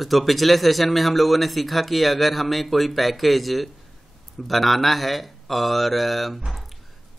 तो पिछले सेशन में हम लोगों ने सीखा कि अगर हमें कोई पैकेज बनाना है और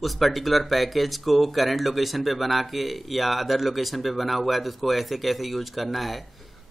उस पर्टिकुलर पैकेज को करंट लोकेशन पे बना के या अदर लोकेशन पे बना हुआ है तो उसको ऐसे कैसे यूज़ करना है,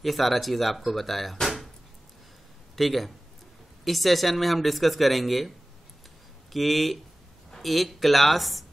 ये सारा चीज़ आपको बताया। ठीक है? इस सेशन में हम डिस्कस करेंगे कि एक क्लास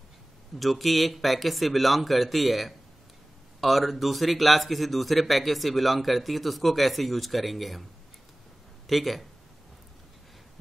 जो कि एक पैकेज से बिलोंग करती है और दूसरी क्लास किसी दूसरे पैकेज से बिलोंग करती है तो उसको कैसे यूज़ करेंगे हम? ठीक है?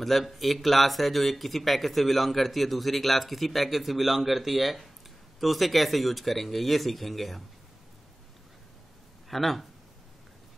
मतलब एक क्लास है जो एक किसी पैकेज से बिलोंग करती है, दूसरी क्लास किसी पैकेज से बिलोंग करती है तो उसे कैसे यूज़ करेंगे? ये सीखेंगे हम। है ना?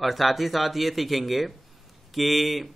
और साथ ही साथ ये सीखेंगे कि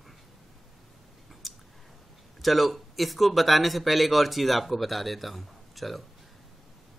चलो, इसको बताने से पहले एक और चीज़ आपको बता देता हूँ। चलो।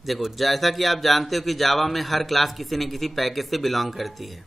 देखो, जैसा कि आप जानते हो कि जावा में हर क्लास किसी न किसी पैकेज से बिलोंग करती है।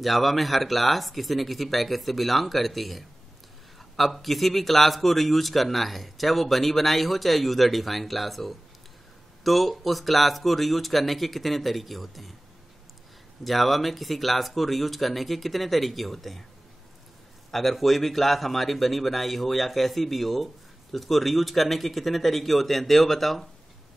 जावा में हर क्लास किसी न किसी पैकेज से बिलोंग करती है। अब किसी भी क्लास को रीयूज करना है, चाहे वो बनी बनाई हो, चाहे यूज़र डिफाइंड क्लास हो तो उस क्लास को रीयूज करने के कितने तरीके होते हैं? जावा में किसी क्लास को रीयूज करने के कितने तरीके होते हैं? अगर कोई भी क्लास हमारी बनी बनाई हो या कैसी भी हो तो उसको रीयूज करने के कितने तरीके होते हैं? देव बताओ।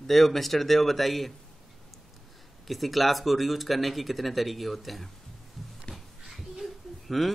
देव मिस्टर देव बताइए किसी क्लास को रीयूज करने के कितने तरीके होते हैं? हम्म?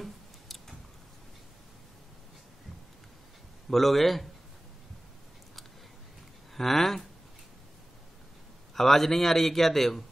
बोलोगे? हैं? आवाज़ नहीं आ रही है क्या देव?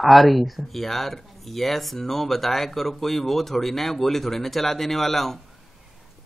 आ रही है सर यार यस नो बताया करो कोई वो थोड़ी ना गोली थोड़ी ना चला देने वाला हूँ।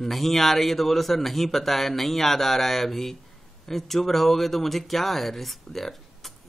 नहीं आ रही है तो बोलो सर नहीं पता है नहीं याद आ रहा है अभी। चुप रहोगे तो मुझे क्या है? यार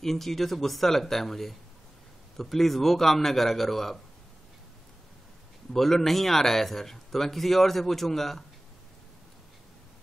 इन चीज़ों से गुस्सा लगता है मुझे। तो प्लीज़ वो काम ना करा करो आप। बोलो नहीं आ रहा है सर तो मैं किसी और से पूछूँगा।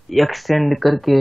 एक्सटेंड करके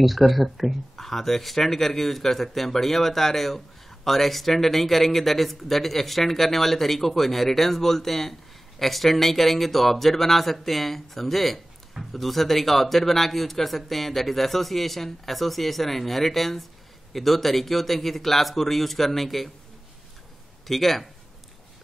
यूज़ कर सकते हैं। हाँ तो एक्सटेंड करके यूज़ कर सकते हैं। बढ़िया बता रहे हो। और एक्सटेंड नहीं करेंगे that is that is extend करने वाले तरीकों को इनहेरिटेंस बोलते हैं। एक्सटेंड नहीं करेंगे तो ऑब्जेक्ट बना सकते हैं समझे? तो दूसरा तरीका ऑब्जेक्ट बना के यूज़ कर सकते हैं that is association association and inheritance ये दो तरीके होते हैं किसी क्लास को रीयूज करने के। ठीक है?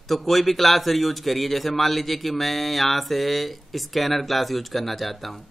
तो कोई भी क्लास रीयूज करिए, जैसे मान लीजिए कि मैं यहाँ से स्कैनर क्लास यूज़ करना चाहता हूँ।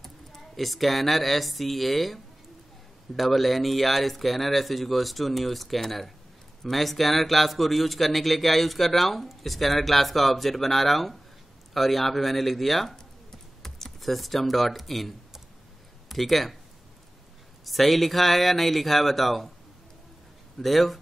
Scanner S C A double N E R scanner S is to new scanner मैं स्कैनर क्लास को रीयूज करने के लिए क्या यूज़ कर रहा हूँ? स्कैनर क्लास का ऑब्जेक्ट बना रहा हूँ। और यहाँ पे मैंने लिख दिया सिस्टम डॉट इन ठीक है? सही लिखा है या नहीं लिखा है बताओ। देव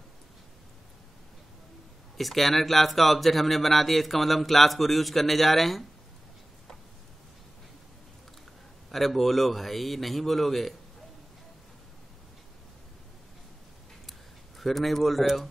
स्कैनर क्लास का ऑब्जेक्ट हमने बना दिया इसका मतलब हम क्लास को रीयूज करने जा रहे हैं। अरे बोलो भाई नहीं बोलोगे? फिर नहीं बोल रहे हो?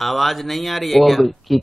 आवाज़ नहीं आ रही है क्या?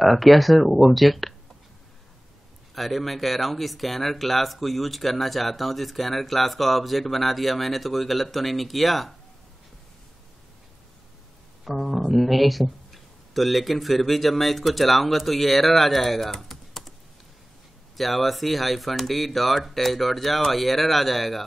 आ, क्या सर ऑब्जेक्ट अरे मैं कह रहा हूँ कि स्कैनर क्लास को यूज़ करना चाहता हूँ तो स्कैनर क्लास का ऑब्जेक्ट बना दिया मैंने तो कोई गलत तो नहीं किया? नहीं सर। तो लेकिन फिर भी जब मैं इसको चलाऊँगा तो ये एरर आ जाएगा। Java C hyphen D dot test dot Java ये एरर आ जाएगा।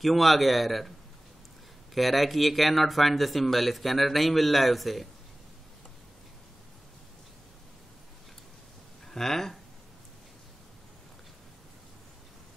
क्यों आ गया एरर कह रहा है कि ये can not find the symbol scanner नहीं मिल रहा है उसे। हैं?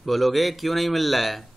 बोलोगे क्यों नहीं मिल रहा है?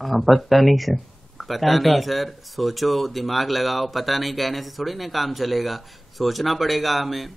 हाँ पता नहीं सर पता नहीं सर सोचो दिमाग लगाओ पता नहीं कहने से थोड़ी ना काम चलेगा। सोचना पड़ेगा हमें।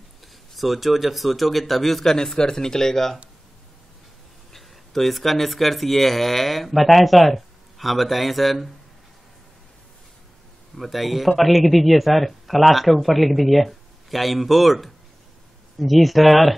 सोचो जब सोचोगे तभी उसका निष्कर्ष निकलेगा। तो इसका निष्कर्ष ये है बताएँ सर हाँ बताइए सर बताइए। ऊपर लिख दीजिए सर क्लास के ऊपर लिख दीजिए। क्या इम्पोर्ट जी सर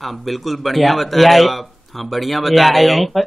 आप बिल्कुल बढ़िया बता रहे हो आप। हाँ बढ़िया बता रहे हो। पर।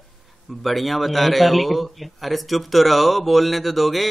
बढ़िया बता रहे हो। अरे चुप तो रहो बोलने तो दोगे।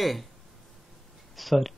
सर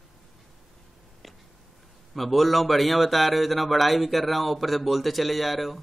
मैं बोल रहा हूँ बढ़िया बता रहे हो इतना बड़ाई भी कर रहा हूँ ऊपर से बोलते चले जा रहे हो।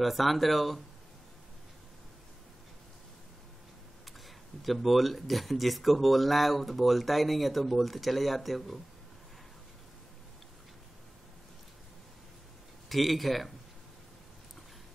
थोड़ा शांत रहो। जब बोल जिसको बोलना है वो तो बोलता ही नहीं है तो बोलते चले जाते हो। ठीक है।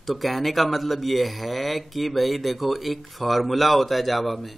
तो कहने का मतलब ये है कि भाई देखो, एक फॉर्मूला होता है जावा में।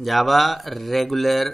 जावा रेगुलर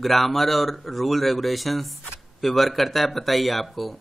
ग्रामर और रूल रेगुलेशंस पे वर्क करता है, पता ही आपको।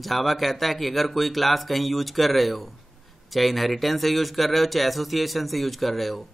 जावा कहता है कि अगर कोई क्लास कहीं यूज़ कर रहे हो, चाहे इनहेरिटेंस से यूज़ कर रहे हो, चाहे एसोसिएशन से यूज़ कर रहे हो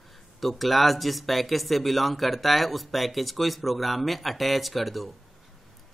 तो क्लास जिस पैकेज से बिलोंग करता है, उस पैकेज को इस प्रोग्राम में अटैच कर दो।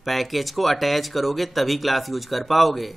पैकेज को अटैच करोगे, तभी क्लास यूज़ कर पाओगे।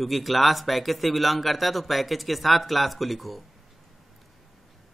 क्योंकि क्लास पैकेज से बिलोंग करता है तो पैकेज के साथ क्लास को लिखो।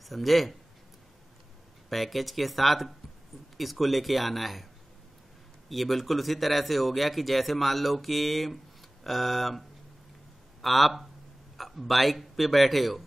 समझे? पैकेज के साथ इसको लेके आना है। ये बिल्कुल उसी तरह से हो गया कि जैसे मान लो कि आप बाइक पे बैठे हो,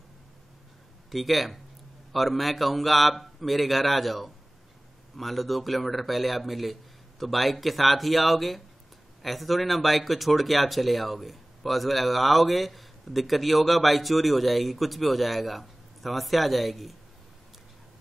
ठीक है? और मैं कहूँगा, आप मेरे घर आ जाओ। मान लो दो किलोमीटर पहले आप मिले तो बाइक के साथ ही आओगे। ऐसे थोड़ी ना बाइक को छोड़ के आप चले आओगे। पॉसिबल अगर आओगे तो दिक्कत ये होगा बाइक चोरी हो जाएगी, कुछ भी हो जाएगा, समस्या आ जाएगी।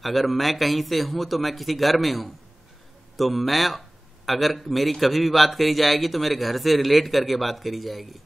अगर मैं कहीं से हूँ तो मैं किसी घर में हूँ तो मैं अगर मेरी कभी भी बात करी जाएगी तो मेरे घर से रिलेट करके बात करी जाएगी।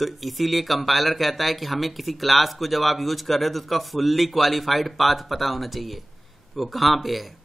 तो इसीलिए कंपाइलर कहता है कि हमें किसी क्लास को जब आप यूज़ कर रहे हो तो उसका फुल्ली क्वालिफाइड पाथ पता होना चाहिए वो कहाँ पे है।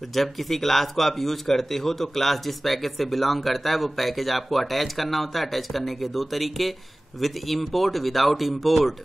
तो जब किसी क्लास को आप यूज़ करते हो तो क्लास जिस पैकेज से बिलोंग करता है, वो पैकेज आपको अटैच करना होता है। अटैच करने के दो तरीके विथ इम्पोर्ट विदाउट इम्पोर्ट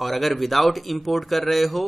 और अगर विदाउट इम्पोर्ट कर रहे हो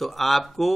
तो आपको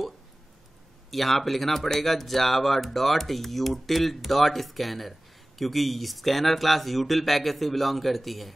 यहाँ पे लिखना पड़ेगा Java dot util dot scanner, क्योंकि स्कैनर क्लास यूटिल पैकेज से बिलोंग करती है।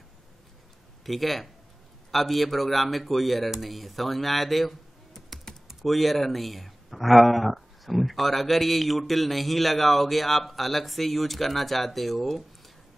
ठीक है? अब ये प्रोग्राम में कोई एरर नहीं है। समझ में आया देव? कोई एरर नहीं है। हाँ। और अगर ये यूटिल नहीं लगाओगे, आप अलग से यूज़ करना चाहते हो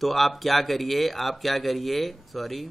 तो आप क्या करिए, आप क्या करिए सॉरी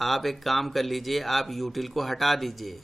आप एक काम कर लीजिए, आप यूटिल को हटा दीजिए,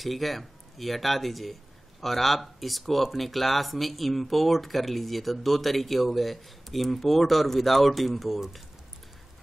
ठीक है? ये हटा दीजिए। और आप इसको अपने क्लास में इंपोर्ट कर लीजिए। तो दो तरीके हो गए इंपोर्ट और विदाउट इंपोर्ट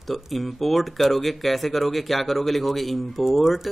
तो इंपोर्ट करोगे, कैसे करोगे, क्या करोगे, लिखोगे इंपोर्ट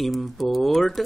इंपोर्ट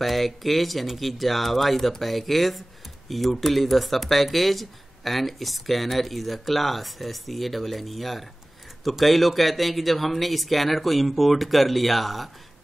पैकेज यानी कि Java is a package util is a sub package and scanner is a class S C A double N E R तो कई लोग कहते हैं कि जब हमने स्कैनर को इम्पोर्ट कर लिया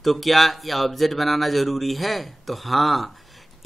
तो क्या ऑब्जेक्ट बनाना ज़रूरी है? तो हाँ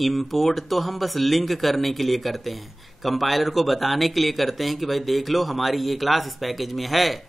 इम्पोर्ट तो हम बस लिंक करने के लिए करते हैं। कंपाइलर को बताने के लिए करते हैं कि भाई देख लो, हमारी ये क्लास इस पैकेज में है।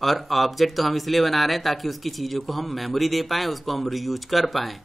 और ऑब्जेक्ट तो हम इसलिए बना रहे हैं ताकि उसकी चीज़ों को हम मेमोरी दे पाएँ, उसको हम रीयूज कर पाएँ।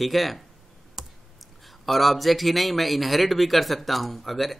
ठीक है? और ऑब्जेक्ट ही नहीं, मैं इनहेरिट भी कर सकता हूँ। अगर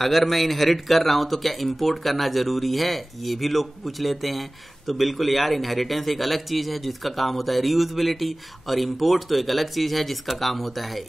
अगर मैं इनहेरिट कर रहा हूँ तो क्या इंपोर्ट करना ज़रूरी है? ये भी लोग पूछ लेते हैं। तो बिल्कुल यार इनहेरिटेंस एक अलग चीज़ है जिसका काम होता है रीयूजबिलिटी और इम्पोर्ट तो एक अलग चीज़ है जिसका काम होता है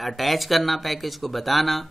अटैच करना पैकेज को, बताना।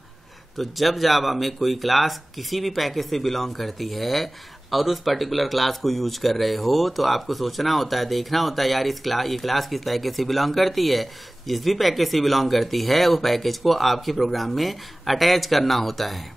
तो जब जावा में कोई क्लास किसी भी पैकेज से बिलोंग करती है और उस पर्टिकुलर क्लास को यूज़ कर रहे हो तो आपको सोचना होता है, देखना होता है, यार इस क्लास ये क्लास किस पैकेज से बिलोंग करती है। जिस भी पैकेज से बिलोंग करती है, वो पैकेज को आपके प्रोग्राम में अटैच करना होता है।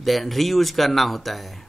देन रीयूज करना होता है।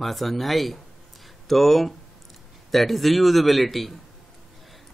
बात समझ में आई? तो that is reusability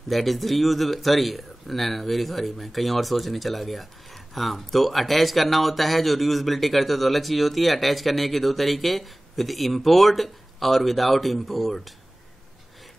that is reuse sorry नहीं वेरी सॉरी मैं कहीं और सोचने चला गया। हाँ तो अटैच करना होता है, जो रियूजबिलिटी करते हो तो अलग चीज़ होती है। अटैच करने के दो तरीके विद इम्पोर्ट और विदाउट इम्पोर्ट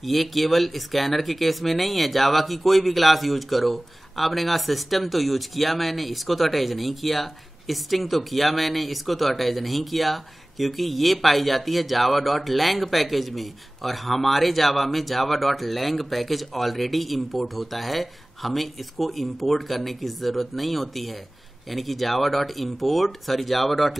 ये केवल स्कैनर के केस में नहीं है जावा की कोई भी क्लास यूज़ करो। आपने कहा सिस्टम तो यूज़ किया मैंने, इसको तो अटैच नहीं किया। स्ट्रिंग तो किया मैंने, इसको तो अटैच नहीं किया। क्योंकि ये पाई जाती है जावा डॉट लैंग पैकेज में और हमारे जावा में Java dot lang package already import होता है। हमें इसको इम्पोर्ट करने की ज़रूरत नहीं होती है। यानी कि Java dot import sorry Java dot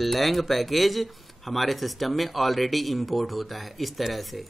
lang package हमारे सिस्टम में ऑलरेडी इम्पोर्ट होता है इस तरह से।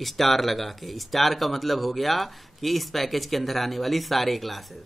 स्टार लगा के। स्टार का मतलब हो गया कि इस पैकेज के अंदर आने वाली सारे क्लासेस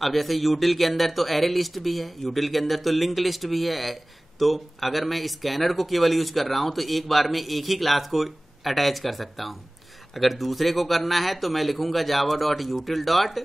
अब जैसे यूटिल के अंदर तो एरे लिस्ट भी है यूटिल के अंदर तो लिंक लिस्ट भी है तो अगर मैं स्कैनर को केवल यूज़ कर रहा हूँ तो एक बार में एक ही क्लास को अटैच कर सकता हूँ। अगर दूसरे को करना है तो मैं लिखूँगा Java dot util dot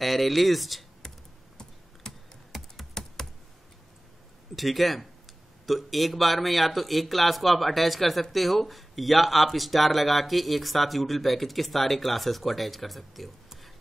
array list ठीक है? तो एक बार में या तो एक क्लास को आप अटैच कर सकते हो, या आप स्टार लगा के एक साथ यूटिल पैकेज के सारे क्लासेस को अटैच कर सकते हो।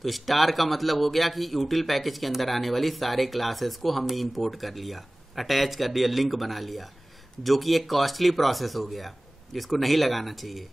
तो स्टार का मतलब हो गया कि यूटिल पैकेज के अंदर आने वाली सारे क्लासेस को हमने इंपोर्ट कर लिया। अटैच कर दिया, लिंक बना लिया, जो कि एक कॉस्टली प्रोसेस हो गया, जिसको नहीं लगाना चाहिए।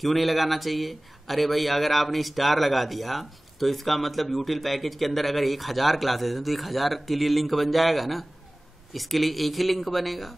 क्यों नहीं लगाना चाहिए? अरे भाई, अगर आपने स्टार लगा दिया तो इसका मतलब यूटिल पैकेज के अंदर अगर एक हज़ार क्लासेस हैं तो एक हज़ार के लिए लिंक बन जाएगा ना? इसके लिए एक ही लिंक बनेगा।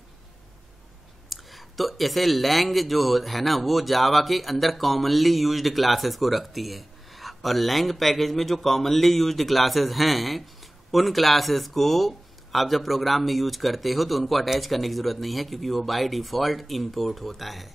तो ऐसे लैंग जो है ना, वो जावा के अंदर कॉमनली यूज्ड क्लासेस को रखती है। और लैंग पैकेज में जो कॉमनली यूज्ड क्लासेस हैं, उन क्लासेस को आप जब प्रोग्राम में यूज़ करते हो तो उनको अटैच करने की ज़रूरत नहीं है क्योंकि वो बाय डिफ़ॉल्ट इंपोर्ट होता है।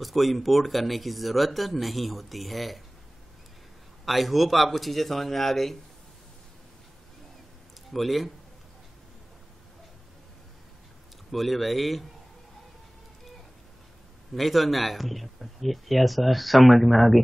उसको इंपोर्ट करने की ज़रूरत नहीं होती है। आई होप आपको चीज़ें समझ में आ गई। बोलिए। बोलिए भाई। नहीं समझ में आया। यस सर समझ में आ गई।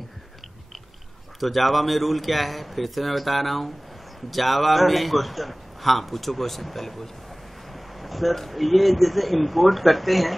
तो जावा में रूल क्या है? फिर से मैं बता रहा हूँ। जावा में क्वेश्चन हाँ पूछो क्वेश्चन पहले पूछो। सर ये जैसे इंपोर्ट करते हैं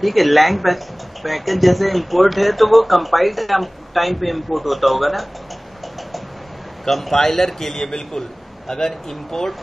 ठीक है लैंग पैकेज जैसे इंपोर्ट है तो वो कंपाइल टाइम पे इंपोर्ट होता होगा ना? कंपाइलर के लिए बिल्कुल। अगर इंपोर्ट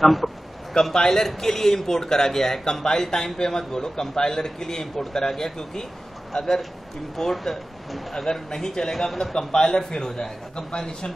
कंपाइलर के लिए इंपोर्ट करा गया है कंपाइल टाइम पे मत बोलो कंपाइलर के लिए इंपोर्ट करा गया क्योंकि अगर इंपोर्ट अगर नहीं चलेगा मतलब कंपाइलर फेल हो जाएगा। कंपाइलेशन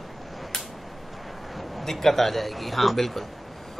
दिक्कत आ जाएगी। हाँ बिल्कुल।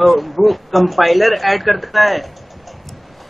वो कंपाइलर ऐड करता है।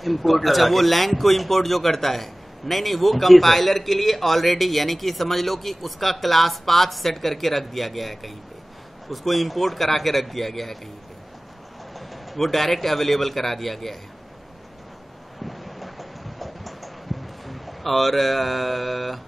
इंपोर्ट अच्छा वो लैंग को इंपोर्ट जो करता है। नहीं नहीं वो कंपाइलर के लिए ऑलरेडी यानी कि समझ लो कि उसका क्लास पाथ सेट करके रख दिया गया है कहीं पे। उसको इंपोर्ट करा के रख दिया गया है कहीं पे। वो डायरेक्ट अवेलेबल करा दिया गया है। और अ,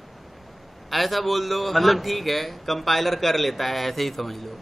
ऐसा बोल दो हाँ मतलब- ठीक है कंपाइलर कर लेता है ऐसे ही समझ लो।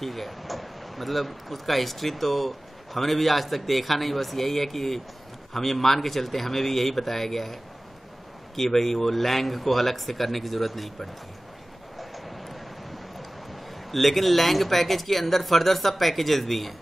ठीक है। मतलब उसका हिस्ट्री तो हमने भी आज तक देखा नहीं, बस यही है कि हम ये मान के चलते हैं, हमें भी यही बताया गया है कि भाई वो लैंग को अलग से करने की ज़रूरत नहीं पड़ती लेकिन लैंग पैकेज के अंदर फर्दर सब पैकेजेस भी हैं।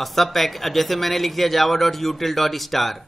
और सब पैकेज जैसे मैंने लिख दिया Java dot util dot star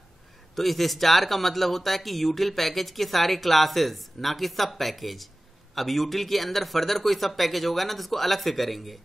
तो इस स्टार का मतलब होता है कि यूटिल पैकेज के सारे क्लासेस ना कि सब पैकेज अब यूटिल के अंदर फर्दर कोई सब पैकेज होगा ना तो उसको अलग से करेंगे।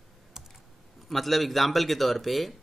मतलब एग्ज़ाम्पल के तौर पे,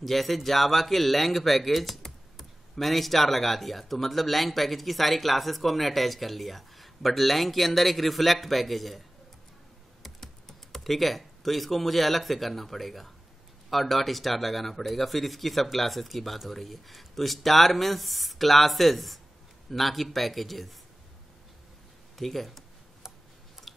जैसे जावा के लैंग पैकेज मैंने स्टार लगा दिया। तो मतलब लैंग पैकेज की सारी क्लासेस को हमने अटैच कर लिया। बट लैंग के अंदर एक रिफ्लेक्ट पैकेज है। ठीक है? तो इसको मुझे अलग से करना पड़ेगा और डॉट स्टार लगाना पड़ेगा। फिर इसकी सब क्लासेस की बात हो रही है। तो स्टार मीन्स क्लासेस ना कि पैकेजेस ठीक है?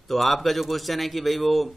तो आपका जो क्वेश्चन है कि भाई वो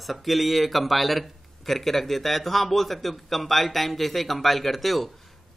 सबके लिए कंपाइलर करके रख देता है। तो हाँ बोल सकते हो कि कंपाइल टाइम जैसे ही कंपाइल करते हो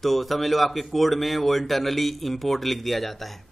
तो समझ लो आपके कोड में वो इंटरनली इंपोर्ट लिख दिया जाता है।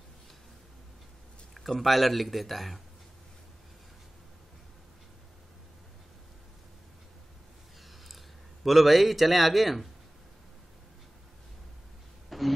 कंपाइलर लिख देता है। बोलो भाई चलें आगे?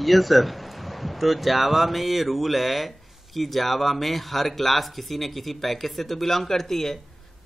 यस सर तो जावा में ये रूल है कि जावा में हर क्लास किसी न किसी पैकेज से तो बिलोंग करती है।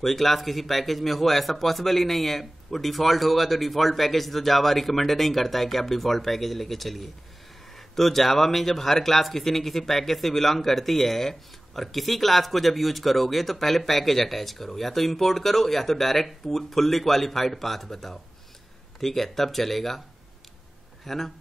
कोई क्लास किसी पैकेज में हो, ऐसा पॉसिबल ही नहीं है। वो डिफ़ॉल्ट होगा तो डिफ़ॉल्ट पैकेज तो जावा रिकमेंड नहीं करता है कि आप डिफ़ॉल्ट पैकेज लेके चलिए। तो जावा में जब हर क्लास किसी न किसी पैकेज से बिलोंग करती है और किसी क्लास को जब यूज़ करोगे तो पहले पैकेज अटैच करो। या तो इम्पोर्ट करो, या तो डायरेक्ट फुल्ली क्वालिफाइड पाथ बताओ। ठीक है, तब चलेगा। है ना?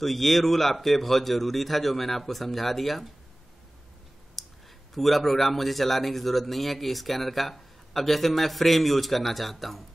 तो ये रूल आपके लिए बहुत ज़रूरी था, जो मैंने आपको समझा दिया। पूरा प्रोग्राम मुझे चलाने की ज़रूरत नहीं है कि स्कैनर का। अब जैसे मैं फ्रेम यूज़ करना चाहता हूँ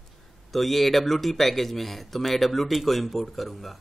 तो ये AWT पैकेज में है तो मैं AWT को इम्पोर्ट करूँगा।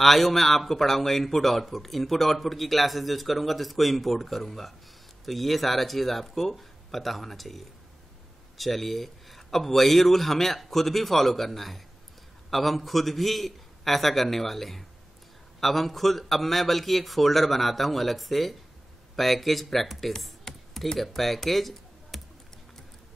आयो मैं आपको पढ़ाऊँगा इनपुट आउटपुट इनपुट आउटपुट की क्लासेस यूज़ करूँगा तो इसको इम्पोर्ट करूँगा। तो ये सारा चीज़ आपको पता होना चाहिए। चलिए, अब वही रूल हमें खुद भी फॉलो करना है। अब हम खुद भी ऐसा करने वाले हैं। अब हम खुद, अब मैं बल्कि एक फोल्डर बनाता हूँ अलग से पैकेज प्रैक्टिस ठीक है पैकेज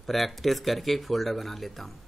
प्रैक्टिस करके एक फोल्डर बना लेता हूँ।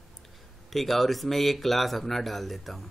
ठीक है, और इसमें ये क्लास अपना डाल देता हूँ।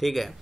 ठीक है,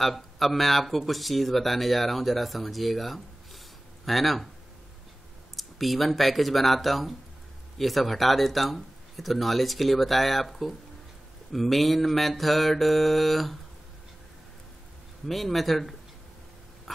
अब अब मैं आपको कुछ चीज़ बताने जा रहा हूँ, जरा समझिएगा। है ना? P1 पैकेज बनाता हूँ, ये सब हटा देता हूँ। ये तो नॉलेज के लिए बताया आपको। मेन मेथड मेन मेथड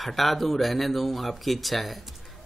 हटा दूँ, रहने दूँ, आपकी इच्छा है।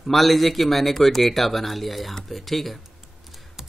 मान लीजिए कि मैंने कोई डेटा बना लिया यहाँ पे, ठीक है?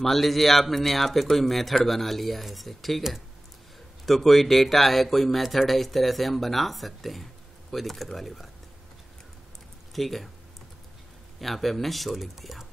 मान लीजिए आपने यहाँ पे कोई मेथड बना लिया है ऐसे ठीक है? तो कोई डेटा है, कोई मेथड है, इस तरह से हम बना सकते हैं। कोई दिक्कत वाली बात नहीं। ठीक है? यहाँ पे हमने शो लिख दिया।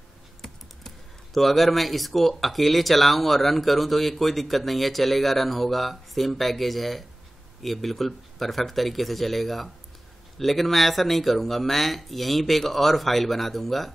तो अगर मैं इसको अकेले चलाऊं और रन करूँ तो ये कोई दिक्कत नहीं है। चलेगा रन होगा। सेम पैकेज है। ये बिल्कुल परफेक्ट तरीके से चलेगा। लेकिन मैं ऐसा नहीं करूँगा। मैं यहीं पे एक और फ़ाइल बना दूँगा।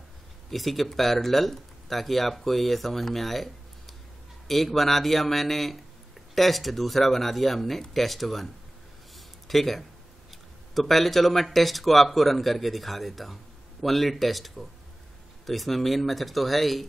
इसी के पैरेलल ताकि आपको ये समझ में आए। एक बना दिया मैंने टेस्ट, दूसरा बना दिया हमने टेस्ट वन। ठीक है? तो पहले चलो मैं टेस्ट को आपको रन करके दिखा देता हूँ। ओनली टेस्ट को। तो इसमें मेन मेथड तो है ही।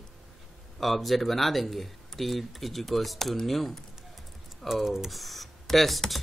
ऑब्जेक्ट बना देंगे। T is equals to new of test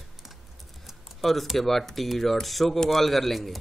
और उसके बाद टी डॉट शो को कॉल कर लेंगे।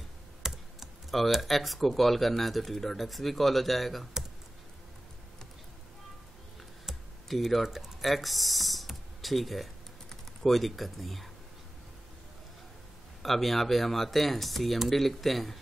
और एक्स को कॉल करना है तो टी डॉट एक्स भी कॉल हो जाएगा। टी डॉट एक्स ठीक है, कोई दिक्कत नहीं है। अब यहाँ पे हम आते हैं सी एम डी लिखते हैं।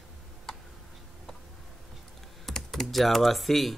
जावा सी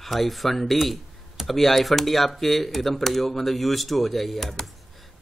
हाइफन डी अभी हाइफन डी आपके एकदम प्रयोग मतलब यूज़ टू हो जाइए आप।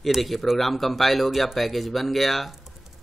ये देखिए प्रोग्राम कंपाइल हो गया पैकेज बन गया,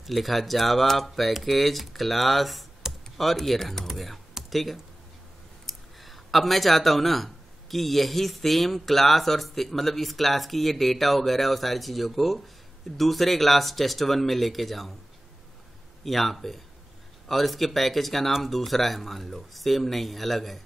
लिखा जावा पैकेज क्लास और ये रन हो गया, ठीक है। अब मैं चाहता हूँ ना कि यही सेम क्लास और मतलब इस क्लास की ये डेटा वगैरह और सारी चीज़ों को दूसरे क्लास टेस्ट वन में लेके जाऊँ, यहाँ पे। और इसके पैकेज का नाम दूसरा है, मान लो। सेम नहीं है, अलग है।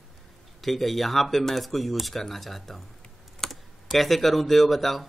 ठीक है, यहाँ पे मैं इसको यूज़ करना चाहता हूँ। कैसे करूँ देव बताओ।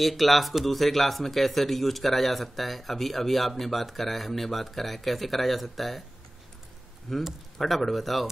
एक क्लास को दूसरे क्लास में कैसे रीयूज करा जा सकता है? अभी अभी आपने बात करा है हमने बात करा है कैसे करा जा सकता है? हम्म फटाफट बताओ।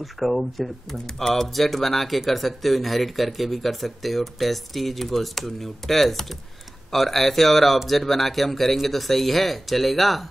उसका ऑब्जेक्ट बना। ऑब्जेक्ट बना के कर सकते हो इनहेरिट करके भी कर सकते हो। Test is equals to new test और ऐसे अगर ऑब्जेक्ट बना के हम करेंगे तो सही है? चलेगा?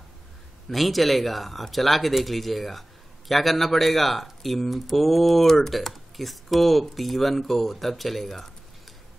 नहीं चलेगा? आप चला के देख लीजिएगा। क्या करना पड़ेगा? इम्पोर्ट किसको? P1 को। तब चलेगा।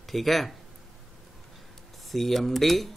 ठीक है? C M D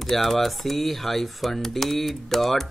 Java C hyphen D dot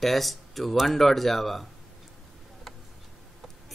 test one dot Java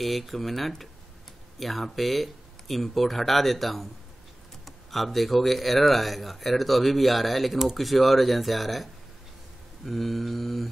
एक मिनट यहाँ पे इंपोर्ट हटा देता हूँ। आप देखोगे एरर आएगा। एरर तो अभी भी आ रहा है लेकिन वो किसी और रीजन से आ रहा है। हम्म,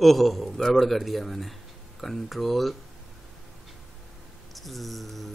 ओहो हो गड़बड़ कर दिया मैंने। कंट्रोल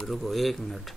रुको एक मिनट।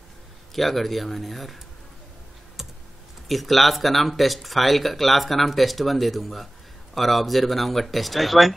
क्या कर दिया मैंने यार? इस क्लास का नाम टेस्ट फ़ाइल का क्लास का नाम टेस्ट वन दे दूँगा और ऑब्जेक्ट बनाऊँगा टेस्ट वन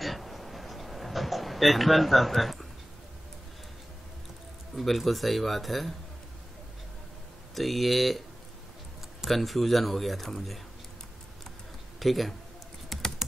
था सर। बिल्कुल सही बात है। तो ये कंफ्यूजन हो गया था मुझे। ठीक है?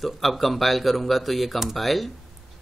तो अब कंपाइल करूँगा तो ये कंपाइल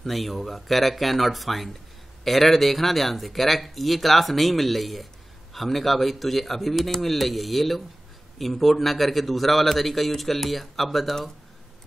नहीं होगा। कह रहा कैन नॉट फाइंड एरर देखना ध्यान से। कह रहा ये क्लास नहीं मिल रही है। हमने कहा, भाई, तुझे अभी भी नहीं मिल रही है, ये लो। इंपोर्ट ना करके दूसरा वाला तरीका यूज़ कर लिया। अब बताओ।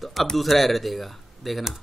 तो अब दूसरा एरर देगा। देखना।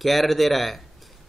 क्या दे रहा है।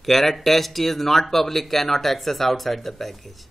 कह रहा है test is not public can not access outside the package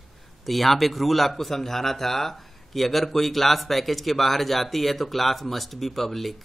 तो यहाँ पे एक रूल आपको समझाना था कि अगर कोई क्लास पैकेज के बाहर जाती है तो class must be public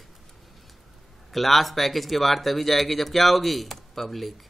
class package के बाहर तभी जाएगी जब क्या होगी? पब्लिक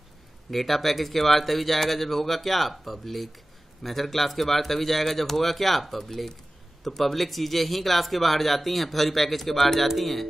डेटा पैकेज के बाहर तभी जाएगा जब होगा क्या? पब्लिक मेथड क्लास के बाहर तभी जाएगा जब होगा क्या? पब्लिक तो पब्लिक चीज़ें ही क्लास के बाहर जाती हैं, सॉरी पैकेज के बाहर जाती हैं,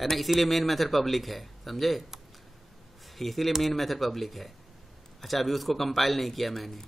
है ना? इसीलिए मेन मेथड पब्लिक है, समझे? इसीलिए मेन मेथड पब्लिक है। अच्छा अभी उसको कंपाइल नहीं किया मैंने।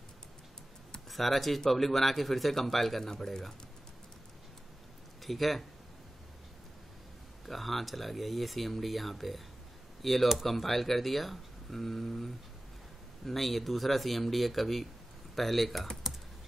सारा चीज़ पब्लिक बना के फिर से कंपाइल करना पड़ेगा। ठीक है? कहाँ चला गया? ये सी एम डी यहाँ पे ये लो अब कंपाइल कर दिया। हम्म, नहीं ये दूसरा सी एम डी है कभी पहले का।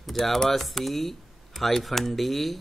Java C hyphen D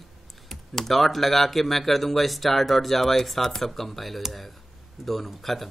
dot लगा के मैं कर दूँगा स्टार डॉट जावा एक साथ सब कंपाइल हो जाएगा। दोनों खत्म।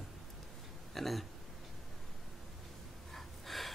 है ना?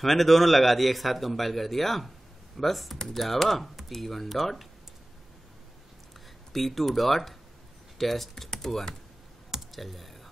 मैंने दोनों लगा दिए, एक साथ कंपाइल कर दिया। बस Java P one dot P two dot test one चल जाएगा।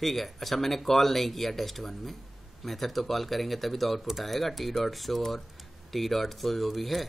ठीक है। अच्छा मैंने कॉल नहीं किया टेस्ट वन में। मेथड तो कॉल करेंगे तभी तो आउटपुट आएगा। टी डॉट शो और टी डॉट शो जो भी है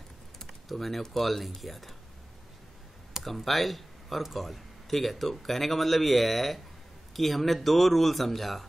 तो मैंने वो कॉल नहीं किया था। कंपाइल और कॉल ठीक है तो कहने का मतलब ये है कि हमने दो रूल समझा।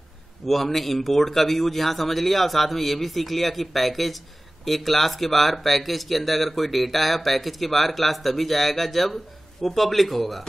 वो हमने इंपोर्ट का भी यूज़ यहाँ समझ लिया और साथ में ये भी सीख लिया कि पैकेज एक क्लास के बाहर पैकेज के अंदर अगर कोई डेटा है पैकेज के बाहर क्लास तभी जाएगा जब वो पब्लिक होगा।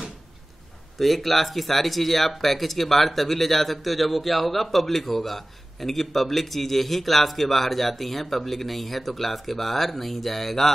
तो एक क्लास की सारी चीज़ें आप पैकेज के बाहर तभी ले जा सकते हो जब वो क्या होगा? पब्लिक होगा। यानी कि पब्लिक चीज़ें ही क्लास के बाहर जाती हैं पब्लिक नहीं है तो क्लास के बाहर नहीं जाएगा।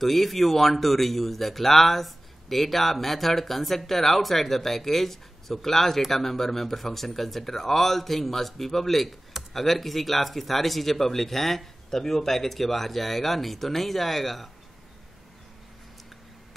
तो if you want to reuse the class data method constructor outside the package so class data member member function consider all thing must be public अगर किसी क्लास की सारी चीज़ें पब्लिक हैं, तभी वो पैकेज के बाहर जाएगा, नहीं तो नहीं जाएगा।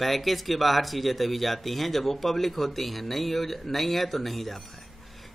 पैकेज के बाहर चीज़ें तभी जाती हैं जब वो पब्लिक होती हैं। नहीं हो नहीं है तो नहीं जा पाए।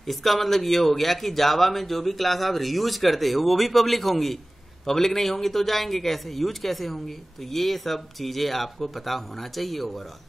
इसका मतलब ये हो गया कि जावा में जो भी क्लास आप रीयूज करते हो, वो भी पब्लिक होंगी। पब्लिक नहीं होंगी तो जाएँगे कैसे? यूज़ कैसे होंगी? तो ये सब चीज़ें आपको पता होना चाहिए ओवरऑल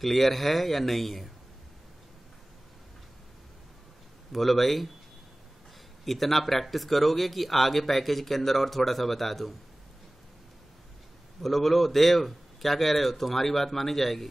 क्लियर है या नहीं है? बोलो भाई इतना प्रैक्टिस करोगे कि आगे पैकेज के अंदर और थोड़ा सा बता दूँ? बोलो बोलो देव क्या कह रहे हो? तुम्हारी बात मानी जाएगी।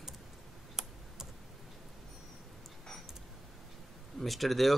मिस्टर देव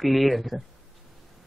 क्लियर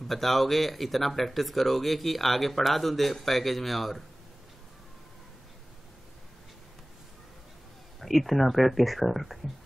बताओगे इतना प्रैक्टिस करोगे कि आगे पढ़ा दूँ पैकेज में और? इतना प्रैक्टिस करते हैं